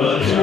But